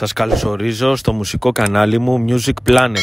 Σας καλωσορίζω στο μουσικό κανάλι μου Music Planet.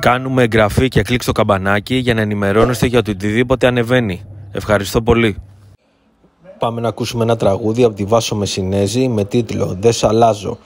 Κάνουμε εγγραφή και κλικ στο καμπανάκι για να ενημερώνεστε για οτιδήποτε ανεβαίνει. Ευχαριστώ πολύ. Πάμε να ακούσουμε ένα τραγούδι από τη Βάσο Μεσινέζη με τίτλο «Δεν σ' αλλάζω».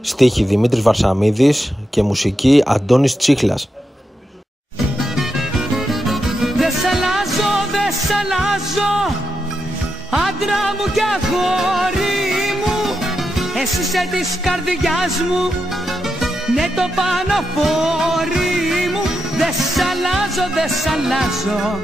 Στίχη Δημήτρης Βαρσαμίδης και μουσική Αντώνης Τσίχλας. Δεν σ' αλλάζω, δεν σ' αλλάζω Άντρα μου και αγόρι μου Εσύ είσαι της καρδιάς μου Ναι το πανοφόρι μου. Δεν σ' αλλάζω, δεν σ' αλλάζω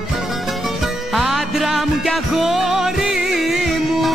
Άντρα μου και αγόρι μου.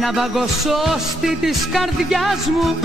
Να βαγοσώστη της καρδιάς μου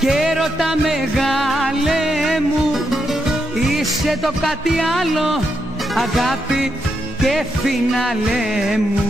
και έρωτα μεγάλε μου Είσαι το κάτι άλλο αγάπη και φινάλε μου.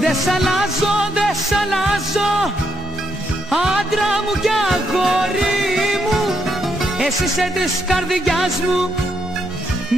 Δε σ' αλλάζω, δε σ' αλλάζω Άντρα μου και αγόρι μου. Εσύ είσαι της καρδιάς μου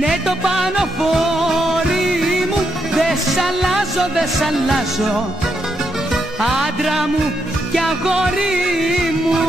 ναι το πάνω φόρι μου. Δε σ' αλλάζω, δε σ' αλλάζω Άντρα μου και αγόρι μου.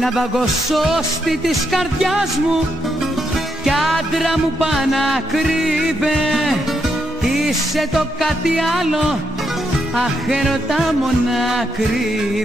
Να βαγοσώστη της καρδιάς μου Κι άντρα μου πανακρύβε. Είσαι το κάτι άλλο Αχ ερωτά μονακρύβε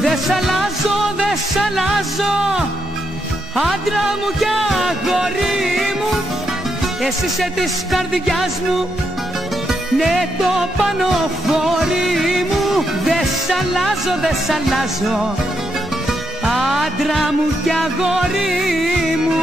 Δε σ' αλλάζω, δε σ' αλλάζω. Άντρα μου κι αγόρι μου Εσύ είσαι της καρδιάς μου. Ναι το πανοφόρι μου. Δε σ' αλλάζω, δε σ' αλλάζω. Άντρα μου και αγόρι μου.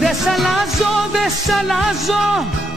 Δε σ' αλλάζω, δε σ' αλλάζω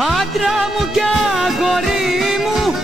άντρα μου και αγόρι μου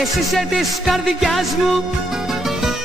εσύ είσαι της καρδιάς μου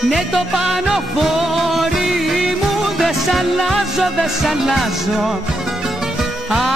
ναι το πάνω φόρι μου Δε σ' αλλάζω, δε σ' αλλάζω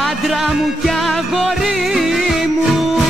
άντρα μου και αγόρι μου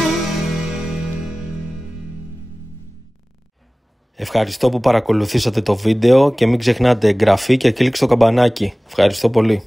Ευχαριστώ που παρακολουθήσατε το βίντεο και μην ξεχνάτε εγγραφή και κλικ στο καμπανάκι. Ευχαριστώ πολύ.